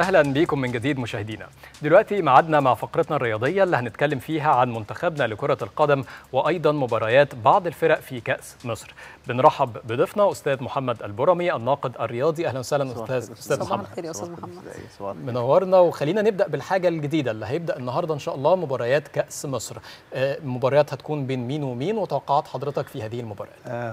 أهلا بيكم من جديد مشاهدينا. دلوقتي معادنا مع فقرتنا الرياضية اللي هنتكلم فيها عن منتخبنا لكرة القدم وأيضا مباريات بعض الفرق في كأس مصر. بنرحب بضيفنا أستاذ محمد البرمي الناقد الرياضي. أهلا وسهلا أستاذ أستاذ صباح محمد. الخير يا أستاذ محمد. منورنا. وخلينا نبدأ بالحاجة الجديدة اللي هيبدأ النهارده إن شاء الله مباريات كأس مصر. آه، مباريات هتكون بين مين ومين؟ وتوقعات حضرتك في هذه المباريات آه،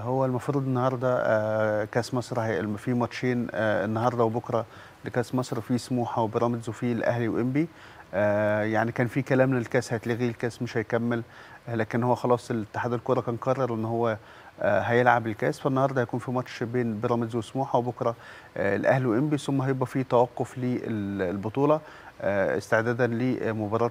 هو المفروض النهارده آه، كأس مصر في ماتشين آه، النهارده وبكرة لكاس مصر في سموحة وبيراميدز وفي الأهلي وانبي آه، يعني كان في كلام ان الكاس هيتلغي الكاس مش هيكمل لكن هو خلاص الاتحاد الكره كان قرر إن هو آه، هيلعب الكاس. فالنهاردة هيكون في ماتش بين بيراميدز وسموحة وبكرة آه، الأهلي وانبي ثم هيبقى في توقف للبطولة آه، استعدادا لمباراة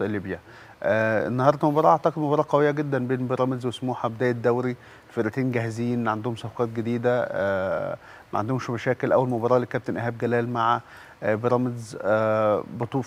ليبيا. آه، النهارده مباراة أعتقد مباراة قوية جدا بين بيراميدز وسموحة بداية دوري الفرقتين جاهزين عندهم صفقات جديدة آه، ما عندهمش مشاكل. أول مباراة للكابتن إيهاب جلال مع آه، بيراميدز آه، بطوله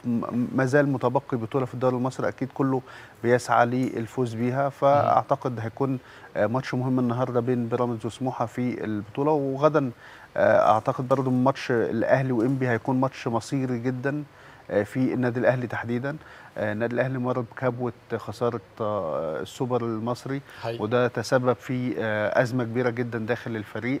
ما زال متبقي بطولة في الدوري المصري. أكيد كله بيسعى للفوز بيها. فأعتقد هيكون آه، ماتش مهم النهارده بين بيراميدز وسموحة في البطولة. وغدا أعتقد برضو ماتش الأهلي وإنبي هيكون ماتش مصيري جدا. في النادي الأهلي تحديدا. آه، النادي الأهلي مر بكبوة خسارة آه، السوبر المصري. حقيقي. وده تسبب في آه، أزمة كبيرة جدا داخل الفريق.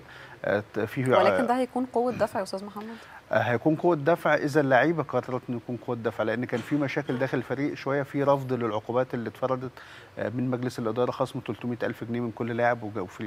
آه، فيه ولكن ده هيكون قوة دفع يا أستاذ محمد؟ آه، هيكون قوة دفع. إذا اللعيبة قررت إنه يكون قوة دفع لأن كان في مشاكل داخل الفريق شوية. في رفض للعقوبات اللي اتفرضت آه، من مجلس الإدارة خصم 300 ألف جنيه من كل لاعب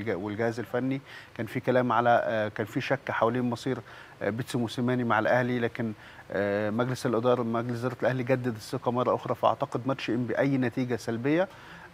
والجهاز الفني. كان في كلام على آه، كان في شك حوالين مصير آه، بيتسو موسيماني مع الأهلي. لكن آه، مجلس الإدارة مجلس إدارة الأهلي جدد الثقة مرة أخرى فأعتقد ماتش إنبي أي نتيجة سلبية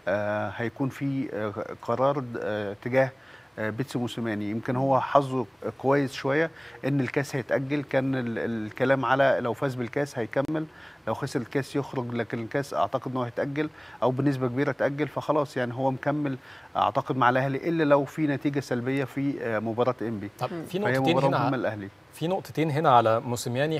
آه، هيكون في آه، قرار آه، تجاه آه، بيتسو موسيماني. يمكن هو حظه كويس شوية إن الكاس هيتأجل كان ال- الكلام على لو فاز بالكاس هيكمل لو خسر الكاس يخرج لكن الكاس أعتقد انه هيتأجل أو بنسبة كبيرة تأجل فخلاص يعني هو مكمل أعتقد مع الأهلي إلا لو في نتيجة سلبية في آه، مباراة إنبي. طب في نقطتين هنا. الاهلي في نقطتين هنا على موسيماني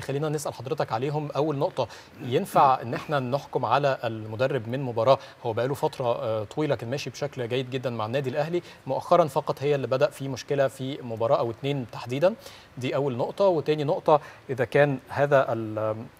خلينا نسأل حضرتك عليهم. أول نقطة ينفع إن إحنا نحكم على المدرب من مباراة؟ هو بقاله فترة آه، طويلة كان ماشي بشكل جيد جدا مع النادي الأهلي. مؤخرا فقط هي اللي بدأ في مشكلة في مباراة أو اتنين تحديدا. دي أول نقطة. وتاني نقطة إذا كان هذا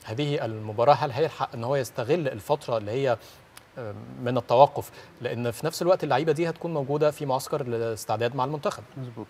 هذه المباراة هل هيلحق إن هو يستغل الفترة اللي هي آه، من التوقف؟ لأن في نفس الوقت اللعيبة دي هتكون موجودة في معسكر الاستعداد مع المنتخب. مظبوط.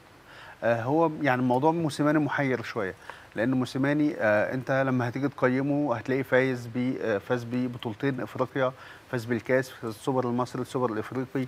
هو يعني موضوع موسيماني محير شوية. لأن موسيماني آه، أنت لما هتيجي تقيمه هتلاقيه فايز ب آه، فاز ببطولتين أفريقيا فاز بالكاس في السوبر المصري السوبر الإفريقي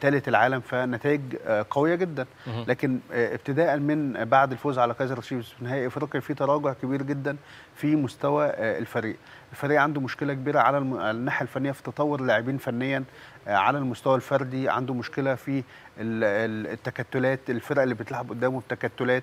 ثالث العالم فنتائج آه، قوية جدا. لكن آه، ابتداء من بعد الفوز على كايزر تشيفز في نهائي أفريقيا في تراجع كبير جدا في مستوى آه، الفريق. الفريق عنده مشكلة كبيرة على الناحية الفنية في تطور اللاعبين فنيا آه، على المستوى الفردي عنده مشكلة في ال- ال- التكتلات الفرق اللي بتلعب قدامه التكتلات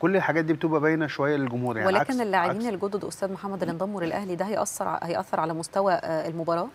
كل الحاجات دي بتبقى باينة شوية للجمهور يعني ولكن اللاعبين الجدد أستاذ محمد اللي انضموا للأهلي ده هيأثر هيأثر على مستوى آه، المباراة؟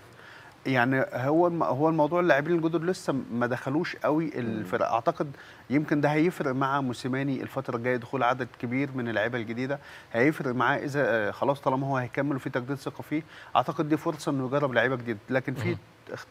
يعني هو هو الموضوع اللاعبين الجدد لسه ما دخلوش قوي الفرق. أعتقد يمكن ده هيفرق مع موسيماني الفترة الجاية دخول عدد كبير من اللعيبة الجديدة. هيفرق معاه إذا آه، خلاص طالما هو هيكمل وفي تجديد ثقة فيه. أعتقد دي فرصة إنه يجرب لعيبة جديده لكن في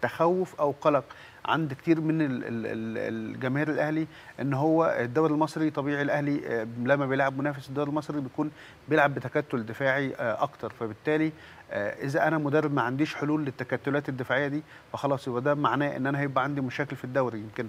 تخوف أو قلق عند كتير من ال- ال- ال- الجماهير الأهلي إن هو الدوري المصري طبيعي الأهلي آه، لما بيلعب منافس الدوري المصري بيكون بيلعب بتكتل دفاعي آه، أكتر. فبالتالي آه، إذا أنا مدرب ما عنديش حلول للتكتلات الدفاعية دي فخلاص يبقى ده معناه إن أنا هيبقى عندي مشاكل في الدوري. يمكن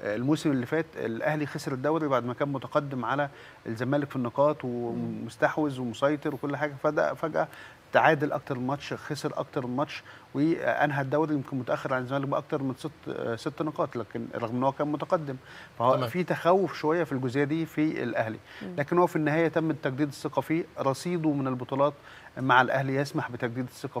الموسم اللي فات الأهلي خسر الدوري بعد ما كان متقدم على الزمالك في النقاط ومستحوذ ومسيطر وكل حاجة فجأة تعادل أكتر ماتش خسر أكتر ماتش. وأنهى الدوري يمكن متأخر عن الزمالك باكتر من ست ست نقاط لكن رغم إن هو كان متقدم. فهو. في تخوف شوية في الجزئية دي في الأهلي. لكن هو في النهاية تم تجديد الثقة فيه رصيده من البطولات مع الأهلي يسمح بتجديد الثقة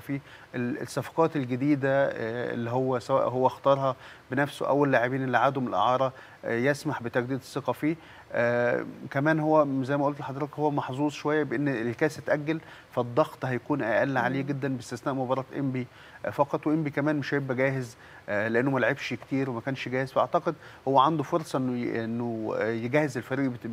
فيه. ال- الصفقات الجديدة آه، اللي هو سواء هو اختارها بنفسه أو اللاعبين اللي عادوا من الإعارة آه، يسمح بتجديد الثقة فيه. آه، كمان هو زي ما قلت لحضرتك هو محظوظ شوية بإن الكاس اتأجل فالضغط هيكون أقل عليه جدا باستثناء مباراة إنبي فقط وإنبي كمان مش هيبقى جاهز آه، لأنه ما لعبش كتير وما كانش جاهز. فأعتقد هو عنده فرصة إنه إنه يجهز الفريق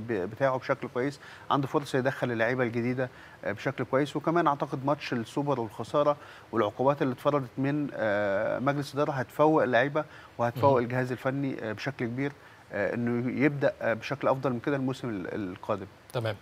بتاعه بشكل كويس. عنده فرصة يدخل اللعيبة الجديدة آه، بشكل كويس. وكمان أعتقد ماتش السوبر والخسارة والعقوبات اللي اتفرضت من آه، مجلس الاداره هتفوق اللعيبة وهتفوق الجهاز الفني بشكل كبير إنه يبدأ بشكل أفضل من كده الموسم ال- القادم. تمام.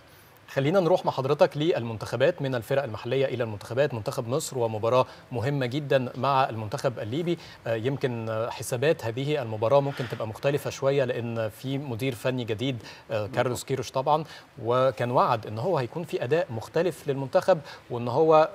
خلينا نروح مع حضرتك للمنتخبات من الفرق المحلية إلى المنتخبات. منتخب مصر ومباراة مهمة جدا مع المنتخب الليبي. يمكن حسابات هذه المباراة ممكن تبقى مختلفة شوية لأن في مدير فني جديد كارلوس كيروش طبعا وكان وعد أن هو هيكون في أداء مختلف للمنتخب وأن هو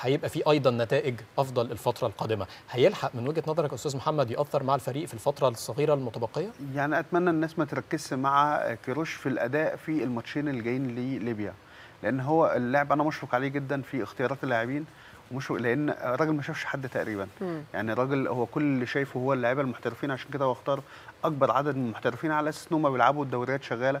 هيبقى في أيضا نتائج أفضل الفترة القادمة. هيلحق من وجهة نظرك أستاذ محمد ياثر مع الفريق في الفترة الصغيرة المتبقية؟ يعني أتمنى الناس ما تركزش مع كيروش في الأداء في الماتشين اللي جايين لليبيا لأن هو اللاعب أنا مشفق عليه جدا في اختيارات اللاعبين ومش لأن الراجل ما شافش حد تقريبا. مم. يعني الراجل هو كل اللي شايفه هو اللعيبة المحترفين عشان كده هو اختار أكبر عدد من المحترفين على أساس إن هم بيلعبوا الدوريات شغالة.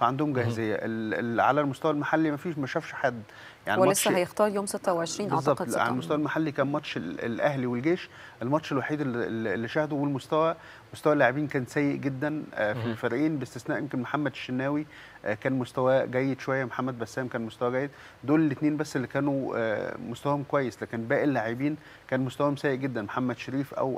فعندهم جاهزية. ال- ال- على المستوى المحلي ما فيش ما شافش حد. يعني هو ماتش- لسه هيختار يوم 26 بالظبط. أعتقد على 6 المستوى المحلي كان ماتش ال- الأهلي والجيش. الماتش الوحيد اللي اللي شاهده والمستوى مستوى اللاعبين كان سيء جدا آه، في. الفريقين. باستثناء يمكن محمد الشناوي آه، كان مستواه جيد شوية. محمد بسام كان مستواه جيد. دول الاثنين بس اللي كانوا آه، مستواهم كويس. لكن باقي اللاعبين كان مستواهم سيء جدا. محمد شريف أو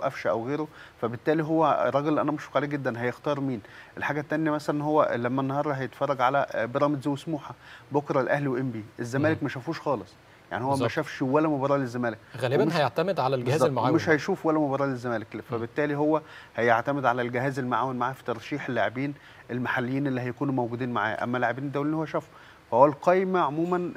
قفشة أو غيره. فبالتالي هو راجل أنا مشفق عليه جدا. هيختار مين؟ الحاجة الثانية مثلا هو لما النهارده هيتفرج على آه، بيراميدز وسموحه بكرة الأهلي وانبي الزمالك. ما شافوش خالص. يعني هو ما بالظبط. شافش ولا مباراة للزمالك. غالبا هيعتمد على الجهاز المعاون. مش هيشوف ولا مباراة للزمالك. فبالتالي هو هيعتمد على الجهاز المعاون معاه في ترشيح اللاعبين المحليين اللي هيكونوا موجودين معاه. أما اللاعبين الدوليين اللي هو شافه فهو القايمة عموما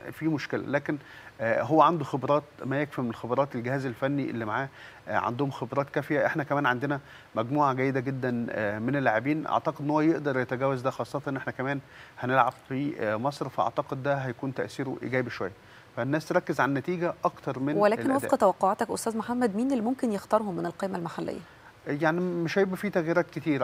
في مشكلة. لكن هو عنده خبرات ما يكفي من خبرات الجهاز الفني اللي معاه آه، عندهم خبرات كافية. إحنا كمان عندنا مجموعة جيدة جدا آه، من اللاعبين. أعتقد إن هو يقدر يتجاوز ده خاصة إن إحنا كمان هنلعب في آه، مصر. فأعتقد ده هيكون تأثيره إيجابي شوية. فالناس تركز على النتيجة أكتر من ولكن الأداء. وفق توقعاتك أستاذ محمد مين اللي ممكن يختارهم من القائمة المحلية؟ يعني مش هيبقى فيه تغييرات كتير.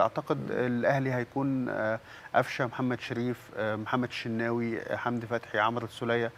أعتقد الأهلي هيكون آه، قفشة محمد شريف آه، محمد الشناوي آه، حمدي فتحي عمرو السولية. آه،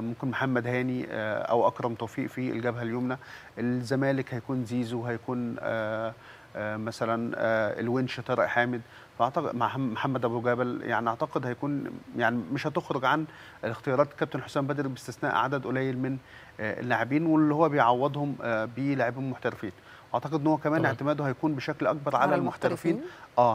ممكن محمد هاني آه، أو أكرم توفيق في الجبهة اليمنى. الزمالك هيكون زيزو هيكون آه، آه، مثلا آه، الونش طارق حامد. فأعتقد مع حم- محمد أبو جبل يعني أعتقد هيكون يعني مش هتخرج عن الاختيارات كابتن حسام بدر باستثناء عدد قليل من آه، اللاعبين واللي هو بيعوضهم آه، بلاعبين محترفين. أعتقد إن هو كمان طبعاً. اعتماده هيكون بشكل أكبر على, المحترفين. آه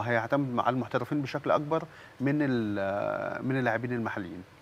هيعتمد على المحترفين بشكل أكبر من من اللاعبين المحليين. آه،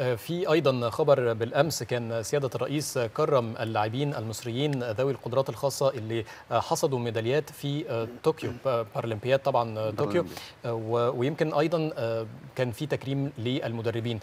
في أيضا خبر بالأمس كان سيادة الرئيس كرم اللاعبين المصريين ذوي القدرات الخاصة اللي آه، حصدوا ميداليات في آه، طوكيو ب- بارالمبياد طبعا آه، طوكيو. آه، ويمكن أيضا آه، كان في تكريم للمدربين.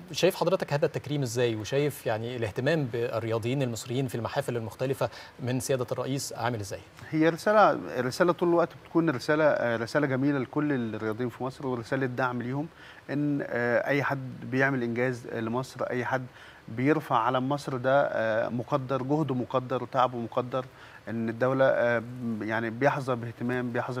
شايف حضرتك هذا التكريم إزاي؟ وشايف يعني الاهتمام بالرياضيين المصريين في المحافل المختلفة من سيادة الرئيس عامل إزاي؟ هي رسالة رسالة طول الوقت بتكون رسالة آه، رسالة جميلة لكل الرياضيين في مصر ورسالة دعم ليهم إن آه، أي حد بيعمل إنجاز لمصر أي حد بيرفع علم مصر ده آه، مقدر جهده مقدر وتعبه مقدر إن الدولة آه، يعني بيحظى باهتمام بيحظى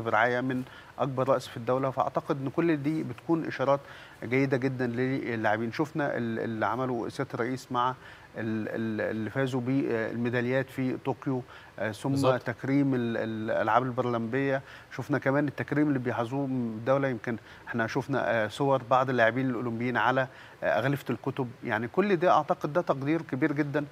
برعاية من أكبر راس في الدولة. فأعتقد إن كل دي بتكون إشارات جيدة جدا للاعبين. شفنا ال- اللي عمله سيادة الرئيس مع اللي فازوا بالميداليات في طوكيو آه، ثم بالظبط. تكريم ال- ال- الألعاب البرلمبية. شفنا كمان التكريم اللي بيحظوه الدولة. يمكن إحنا شفنا آه، صور بعض اللاعبين الأولمبيين على آه، أغلفة الكتب. يعني كل ده أعتقد ده تقدير كبير جدا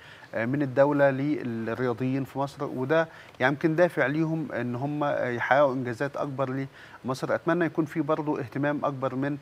آه، من الدولة للرياضيين في مصر. وده يعني يمكن دافع ليهم إن هم آه، يحققوا إنجازات أكبر لمصر. أتمنى يكون في برضه اهتمام أكبر من آه،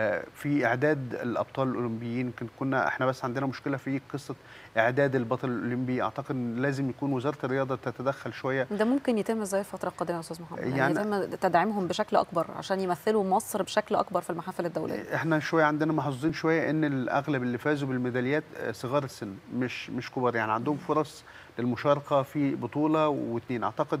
في إعداد الأبطال الأولمبيين. كنا إحنا بس عندنا مشكلة في قصة إعداد البطل الأولمبي. أعتقد لازم يكون وزارة الرياضة تتدخل شوية. ده ممكن يتم إزاي الفترة القادمه يا أستاذ محمد. يعني, يعني- يتم تدعيمهم بشكل أكبر عشان يمثلوا مصر بشكل أكبر في المحافل الدولية. إحنا شوية عندنا محظوظين شوية إن الأغلب اللي فازوا بالميداليات آه، صغار السن مش مش كبار. يعني عندهم فرص للمشاركة في بطولة واثنين أعتقد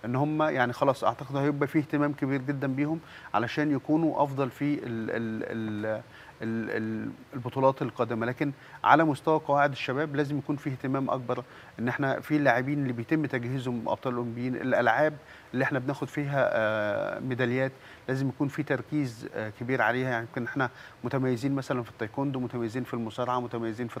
إن هم يعني خلاص أعتقد هيبقى فيه اهتمام كبير جدا بيهم علشان يكونوا أفضل في ال ال ال البطولات القادمة. لكن على مستوى قواعد الشباب لازم يكون فيه اهتمام أكبر إن إحنا في اللاعبين اللي بيتم تجهيزهم أبطال أولمبيين الألعاب اللي إحنا بناخد فيها آه، ميداليات لازم يكون في تركيز آه، كبير عليها. يعني يمكن إحنا متميزين مثلا في التايكوندو متميزين في المصارعة متميزين في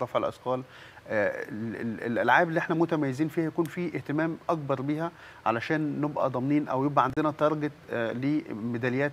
رفع الأثقال آه، ال- ال- الألعاب اللي إحنا متميزين فيها يكون في اهتمام أكبر بيها علشان نبقى ضامنين أو يبقى عندنا تارجت لميداليات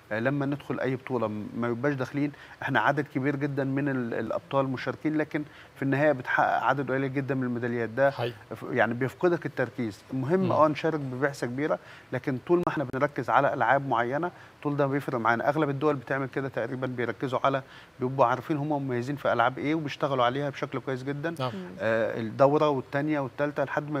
لما ندخل أي بطولة ما يبقاش داخلين. إحنا عدد كبير جدا من ال- الأبطال مشاركين لكن في النهاية بتحقق عدد قليل جدا من الميداليات. ده. ف- يعني بيفقدك التركيز. المهم مم. آه نشارك ببعثة كبيرة لكن طول ما إحنا بنركز على ألعاب معينة طول ده بيفرق معانا. أغلب الدول بتعمل كده تقريبا بيركزوا على بيبقوا عارفين هم مميزين في ألعاب إيه وبيشتغلوا عليها بشكل كويس جدا. نعم. آه، الدورة والثانيه والثالثه لحد ما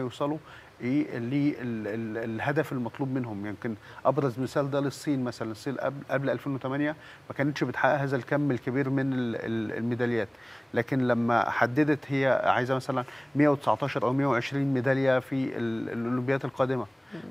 يوصلوا إيه للهدف المطلوب منهم. يمكن أبرز مثال ده للصين مثلا. الصين قبل قبل 2008 ما كانتش بتحقق هذا الكم الكبير من ال- ال- الميداليات. لكن لما حددت هي عايزة مثلا 119 أو 120 ميدالية في ال- الأولمبيات القادمة.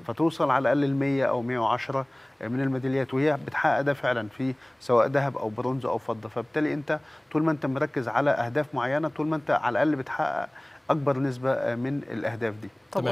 فتوصل على الأقل ال 100 أو 110 من الميداليات. وهي بتحقق ده فعلا في سواء ذهب أو برونز أو فضة. فبالتالي أنت طول ما أنت مركز على أهداف معينة طول ما أنت على الأقل بتحقق أكبر نسبة من الأهداف دي. طب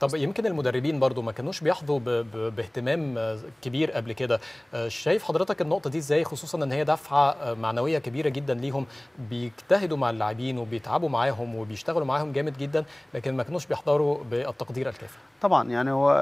طب يمكن المدربين برضو ما كانوش بياخدوا ب- ب- باهتمام آه، كبير قبل كده. آه، شايف حضرتك النقطة دي إزاي؟ خصوصا إن هي دفعة آه، معنوية كبيرة جدا ليهم بيجتهدوا مع اللاعبين وبيتعبوا معاهم وبيشتغلوا معاهم جامد جدا لكن ما كانوش بيحضروا بالتقدير الكافي. طبعا يعني هو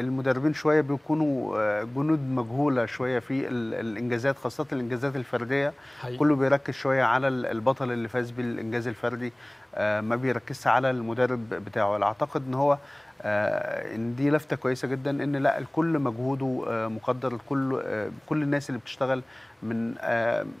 المدربين شوية بيكونوا آه، جنود مجهولة شوية في ال- الإنجازات خاصة الإنجازات الفردية. حقيقي. كله بيركز شوية على ال- البطل اللي فاز بالإنجاز الفردي. آه، ما بيركزش على المدرب بتاعه. أعتقد إن هو آه، إن دي لفتة كويسة جدا إن لأ الكل مجهوده آه، مقدر الكل آه، كل الناس اللي بتشتغل من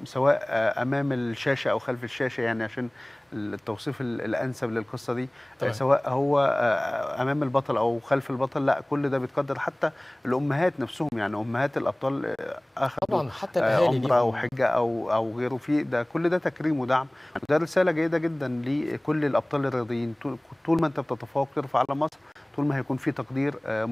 سواء أمام الشاشة أو خلف الشاشة يعني عشان التوصيف ال- الأنسب للقصة دي تمام. سواء هو آه، أمام البطل أو خلف البطل لأ كل ده بيتقدر. حتى الأمهات نفسهم يعني أمهات الأبطال آه، اخذوا طبعا حتى آه، الاهالي عمرة أو حجة أو أو غيره. في ده كل ده تكريم ودعم. وده رسالة جيدة جدا لكل الأبطال الرياضيين. طول- طول ما أنت بتتفوق ترفع على مصر. طول ما هيكون في تقدير آه،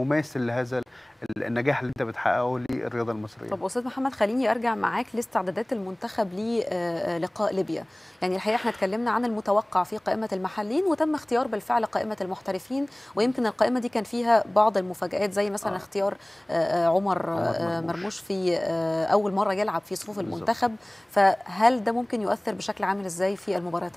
مماثل لهذا ال- النجاح اللي انت بتحققه للرياضة المصرية طب أستاذ محمد خليني أرجع معاك لاستعدادات المنتخب للقاء ليبيا يعني الحقيقة إحنا اتكلمنا عن المتوقع في قائمة المحليين وتم اختيار بالفعل قائمة المحترفين ويمكن القائمة دي كان فيها بعض المفاجآت زي مثلا آه. اختيار آه، آه، عمر عمر آه، مرموش. مرموش في آه، أول مرة يلعب في صفوف. المنتخب فهل ده ممكن يؤثر بشكل عامل إزاي في المباريات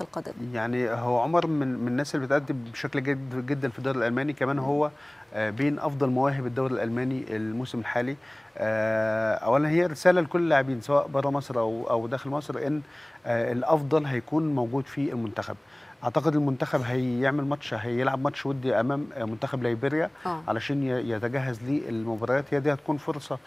القادمة يعني هو عمر من من الناس اللي بتأدي بشكل جيد جدا في الدوري الألماني كمان هو آه، بين أفضل مواهب الدوري الألماني الموسم الحالي. آه، اولا هي رسالة لكل اللاعبين سواء بره مصر أو أو داخل مصر إن آه، الأفضل هيكون موجود في المنتخب. أعتقد المنتخب هيعمل ماتش هيلعب ماتش ودي أمام منتخب ليبيريا علشان يتجهز للمباريات. هي دي هتكون فرصة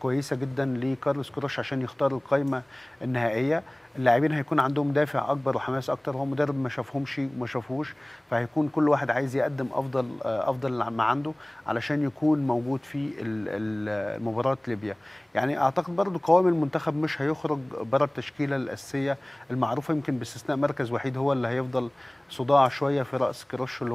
كويسة جدا لكارلوس كروش عشان يختار القائمه النهائية. اللاعبين هيكون عندهم دافع أكبر وحماس أكتر. هو مدرب ما شافهمش وما شافوش فهيكون كل واحد عايز يقدم أفضل آه، أفضل ما عنده علشان يكون موجود في ال- ال- مباراة ليبيا. يعني أعتقد برضو قوام المنتخب مش هيخرج بره التشكيلة الأساسية المعروفة. يمكن باستثناء مركز وحيد هو اللي هيفضل صداع شوية في رأس كروش اللي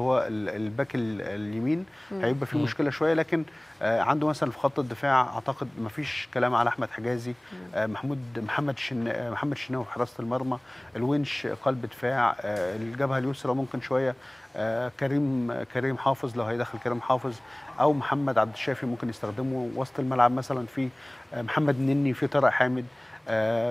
هو ال- ال back ال- اليمين. هيبقى في مم. مشكلة شوية. لكن آه، عنده مثلا في خط الدفاع أعتقد ما فيش كلام على أحمد حجازي. آه، محمود محمد شن محمد شناوي في حراسة المرمى. الونش قلب دفاع آه، الجبهه اليسرى ممكن شوية. آه، كريم كريم حافظ لو هيدخل كريم حافظ. أو محمد عبد الشافي ممكن يستخدمه. وسط الملعب مثلا في محمد نني في طارق حامد.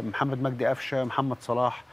محمد مجدي قفشة محمد صلاح.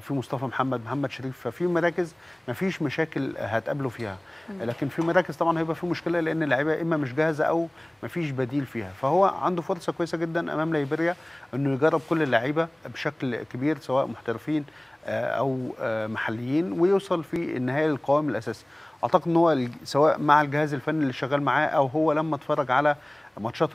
في مصطفى محمد محمد شريف. ففي مراكز ما فيش مشاكل هتقابلوا فيها. لكن في مراكز طبعا هيبقى في مشكلة لأن اللعيبة إما مش جاهزة أو ما فيش بديل فيها. فهو عنده فرصة كويسة جدا أمام ليبيريا إنه يجرب كل اللعيبة بشكل كبير سواء محترفين آه، أو آه، محليين ويوصل في النهايه للقوام الأساسي. أعتقد إن هو سواء مع الجهاز الفني اللي شغال معاه أو هو لما اتفرج على ماتشات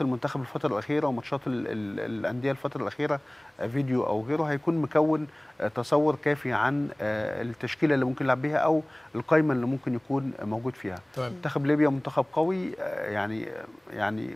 المنتخب الفترة الأخيرة وماتشات ال- ال- الأندية الفترة الأخيرة آه، فيديو أو غيره هيكون مكون آه، تصور كافي عن آه، التشكيلة اللي ممكن يلعب بيها أو القائمه اللي ممكن يكون موجود فيها. تمام. منتخب ليبيا منتخب قوي يعني يعني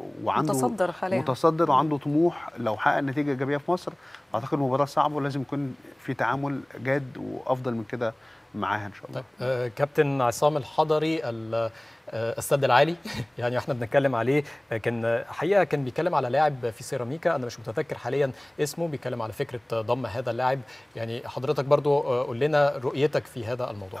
وعنده متصدر حاليا. متصدر وعنده طموح. لو حقق نتيجة إيجابية في مصر أعتقد المباراه صعبة ولازم يكون في تعامل جاد وأفضل من كده معاها إن شاء الله. طيب آه، كابتن عصام الحضري ال- آه، السد العالي. يعني إحنا بنتكلم عليه آه، كان حقيقة كان بيتكلم على لاعب في سيراميكا. أنا مش متذكر حاليا اسمه بيتكلم على فكرة ضم هذا اللاعب. يعني حضرتك برضو قول لنا رؤيتك في هذا الموضوع.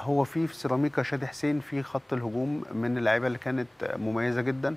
هو في في سيراميكا شادي حسين في خط الهجوم من اللعيبة اللي كانت مميزة جدا.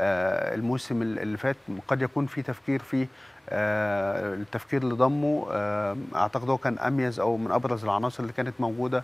الموسم اللي فات قد يكون في تفكير في التفكير اللي ضمه آه، أعتقد هو كان أميز أو من أبرز العناصر اللي كانت موجودة آه،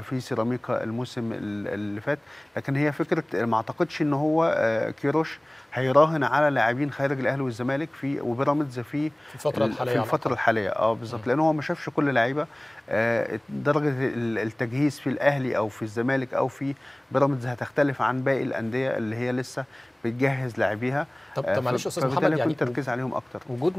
في سيراميكا الموسم ال- اللي فات لكن هي فكرة ما أعتقدش إن هو آه، كيروش هيراهن على لاعبين خارج الأهلي والزمالك في وبيراميدز في في الفترة الحالية في الفترة. الحالية آه بالظبط. لأن هو ما شافش كل لعيبه آه، درجة ال- التجهيز في الأهلي أو في الزمالك أو في بيراميدز هتختلف عن باقي الأندية اللي هي لسه بتجهز لاعبيها. طب آه، معلش يا أستاذ محمد يعني تركيز عليهم أكتر. وجود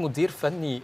مدير فني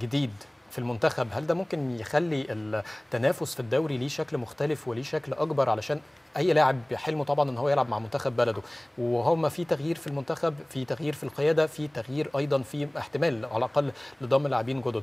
جديد في المنتخب. هل ده ممكن يخلي التنافس في الدوري ليه شكل مختلف وليه شكل أكبر علشان أي لاعب حلمه طبعا إن هو يلعب مع منتخب بلده؟ وهم في تغيير في المنتخب في تغيير في القيادة في تغيير أيضا في احتمال على الأقل لضم لاعبين جدد.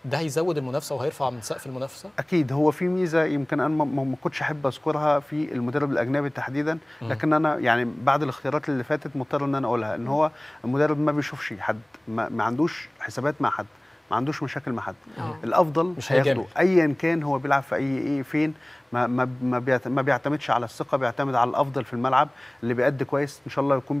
ده هيزود المنافسة وهيرفع من سقف المنافسة؟ أكيد. هو في ميزة يمكن أنا ما- كنتش أحب أذكرها في المدرب الأجنبي تحديدا. لكن أنا يعني بعد الاختيارات اللي فاتت مضطر إن أنا أقولها إن هو المدرب ما بيشوفش حد ما, ما عندوش حسابات مع حد. ما عندوش مشاكل مع حد. آه. الأفضل مش هياخده. ايا كان هو بيلعب في أي إيه فين ما ما ما بيعت- ما بيعتمدش على الثقة بيعتمد على الأفضل في الملعب اللي بيأدي كويس. إن شاء الله يكون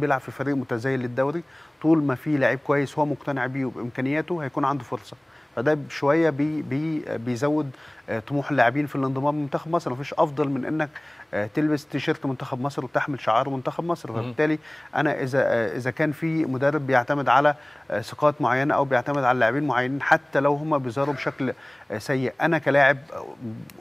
بيلعب في فريق متذيل الدوري. طول ما في لعيب كويس هو مقتنع بيه وبإمكانياته هيكون عنده فرصة. فده شوية بي بي بيزود آه، طموح اللاعبين في الانضمام لمنتخب مصر. مفيش أفضل من إنك آه، تلبس تيشيرت منتخب مصر وتحمل شعار منتخب مصر. فبالتالي أنا إذا آه، إذا كان في مدرب بيعتمد على ثقات معينة أو بيعتمد على لاعبين معينين حتى لو هم بيظهروا بشكل سيء أنا كلاعب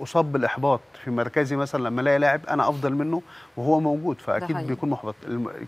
أصاب بالإحباط في مركزي مثلا لما ألاقي لاعب أنا أفضل منه وهو موجود. فأكيد. بيكون محبط.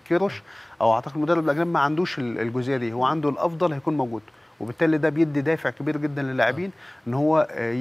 كيروش أو أعتقد المدرب الأجنبي ما عندوش ال- الجزئية دي. هو عنده الأفضل هيكون موجود. وبالتالي ده بيدي دافع كبير جدا للاعبين إن هو آه،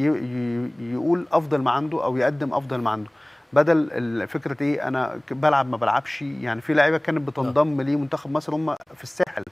يقول أفضل ما عنده أو يقدم أفضل ما عنده. بدل فكرة إيه أنا بلعب ما بلعبش. يعني في لعيبة كانت بتنضم لمنتخب مصر هم في الساحل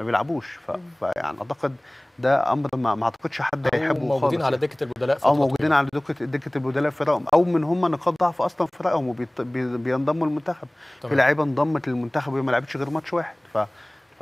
ما بيلعبوش. فيعني أعتقد ده أمر ما, ما أعتقدش حد هيحبه موجودين خالص على يعني. دكة البدلاء أو فترة موجودين. على دكة دكة البدلاء في فرقهم أو من هم نقاط ضعف أصلا في فرقهم وبينضموا للمنتخب. في. لعيبة انضمت للمنتخب وهي ما لعبتش غير ماتش واحد. ف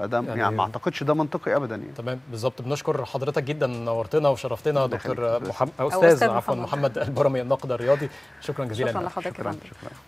فده يعني- يعني, ما أعتقدش ده منطقي ابدا يعني تمام بالظبط بنشكر حضرتك جدا نورتنا وشرفتنا دكتور. محمد أستاذ أستاذ عفوا محمد. البرمي الناقد الرياضي شكرا جزيلا شكرا لك. لحضرتك شكرا شكرا